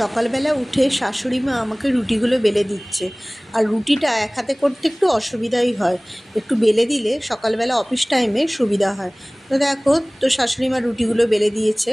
সকালবেলা উঠে শাশুড়ি মা আমাকে রুটিগুলো বেলে দিচ্ছে। আর রুটিটা এক হাতে করতে একটু অসুবিধাই হয়। একটু বেলে দিলে সকালবেলা অফিস টাইমে সুবিধা হয়। তো দেখো, তো শাশুড়ি মা রুটিগুলো বেলে দিয়েছে।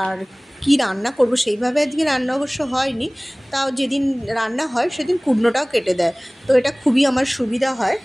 আর কি রান্না করব সেইভাবে আজকে রান্না অবশ্য হয়নি। তাও যেদিন রান্না হয় সেদিন কুটনোটাও কেটে দেয়। তো এটা খুবই আমার সুবিধা হয়।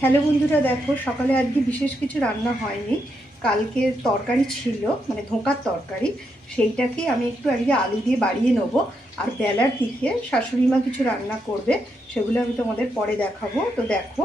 হ্যালো বন্ধুরা, দেখো সকালে আজকে বিশেষ কিছু রান্না হয়নি। কালকের তরকারি ছিল মানে ধোঁকার তরকারি, সেইটাকে আমি একটু আজকে আলু দিয়ে বাড়িয়ে নেব। আর বেলার দিকে শাশুড়ি মা কিছু রান্না করবে, সেগুলো আমি তোমাদের পরে দেখাবো। তো দেখো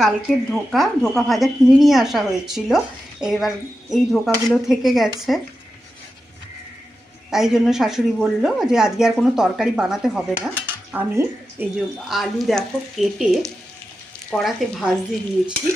কালকের ধোকা ধোকা ভাজা কিনে নিয়ে আসা হয়েছিল। এবার এই ধোকাগুলো থেকে গেছে। তাই জন্য শাশুড়ি বলল যে, আজকে আর কোনো তরকারি বানাতে হবে না। আমি এই যে আলু দেখো কেটে কড়াতে ভাজতে দিয়েছি।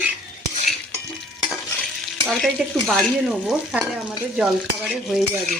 তরকারিটা একটু বাড়িয়ে নেব, তাহলে আমাদের জলখাবারে হয়ে যাবে।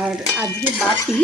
আর আজকে বাতি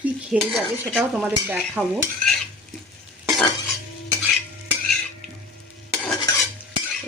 কি খেয়ে যাবে সেটাও তোমাদের দেখাবো।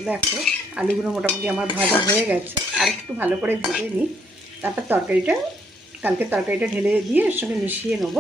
দেখো, আলুগুলো মোটামুটি আমার ভাজা হয়ে গেছে, আর একটু ভালো করে ভেজে নিই। তারপর তরকারিটা, কালকে তরকারিটা ঢেলে দিয়ে এর সঙ্গে মিশিয়ে নেব।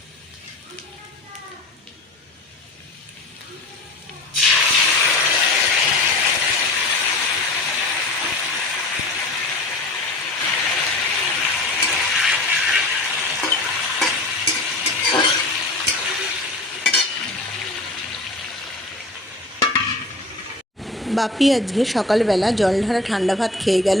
বাপি আজকে সকালবেলা জল ঢালা ঠান্ডা ভাত খেয়ে গেল।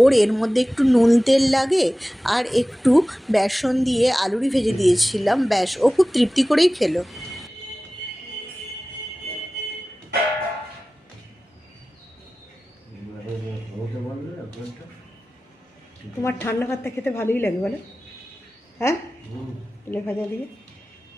ওর এর মধ্যে একটু নুন তেল লাগে আর একটু বেসন দিয়ে আলুরি ভেজে দিয়েছিলাম। ব্যাস ও খুব তৃপ্তি করেই খেলো। তোমার ঠান্ডা ভাতটা খেতে ভালোই লাগে বলো। হ্যাঁ? তেলে ভাজা দিয়ে।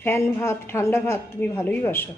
ফ্যান ভাত ঠান্ডা ভাত তুমি ভালোই বাসো।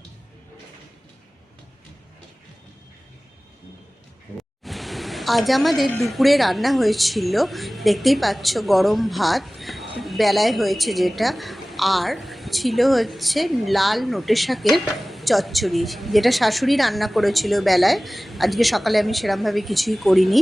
আজ আমাদের দুপুরে রান্না হয়েছিল, দেখতেই পাচ্ছ গরম ভাত, বেলায় হয়েছে যেটা, আর ছিল হচ্ছে লাল নোটে শাকের চচ্চড়ি, যেটা শাশুড়ি রান্না করেছিল বেলায়, আজকে সকালে আমি সেরমভাবে কিছুই করিনি,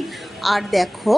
আর দেখো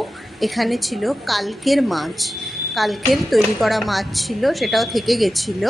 এখানে ছিল কালকের মাছ, কালকের তৈরি করা মাছ ছিল, সেটাও থেকে গেছিল,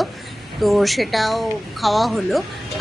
তো সেটাও খাওয়া হলো,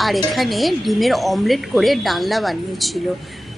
আর এখানে ডিমের অমলেট করে ডালনা বানিয়েছিল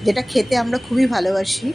যেটা খেতে আমরা খুবই ভালোবাসি।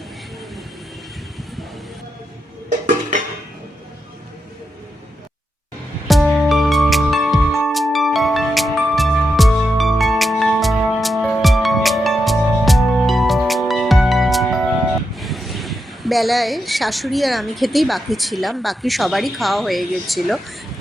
বেলায় শাশুড়ি আর আমি খেতেই বাকি ছিলাম, বাকি সবারই খাওয়া হয়ে গেছিল।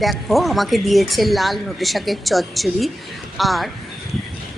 দেখো, আমাকে দিয়েছে লাল নোটে শাকের চচ্চড়ি আর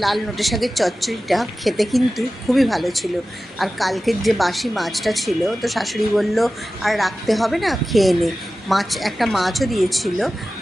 লাল নোটে শাকের চচ্চড়িটা খেতে কিন্তু খুবই ভালো ছিল। আর কালকের যে বাসি মাছটা ছিল, তো শাশুড়ি বলল, আর রাখতে হবে না, খেয়ে নে। মাছ, একটা মাছও দিয়েছিল,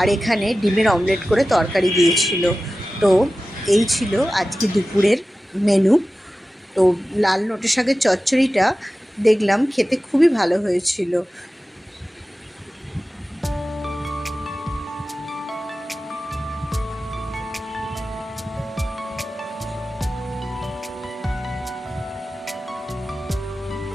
আর এখানে ডিমের অমলেট করে তরকারি দিয়েছিল। তো এই ছিল আজকে দুপুরের মেনু। তো লাল নোটে শাকের চচ্চড়িটা দেখলাম, খেতে খুবই ভালো হয়েছিল।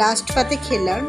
লাস্ট পাতে খেলাম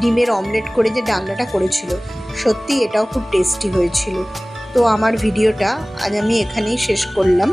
ডিমের অমলেট করে যে ডালনাটা করেছিল সত্যি এটাও খুব টেস্টি হয়েছিল। তো আমার ভিডিওটা আজ আমি এখানেই শেষ করলাম।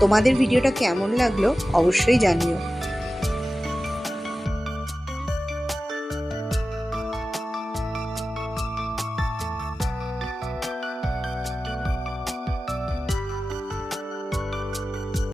তোমাদের ভিডিওটা কেমন লাগল অবশ্যই জানিও।